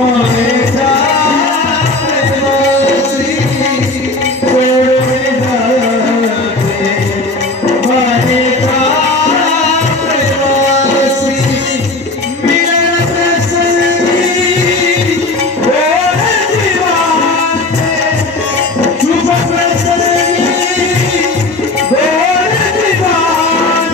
Thank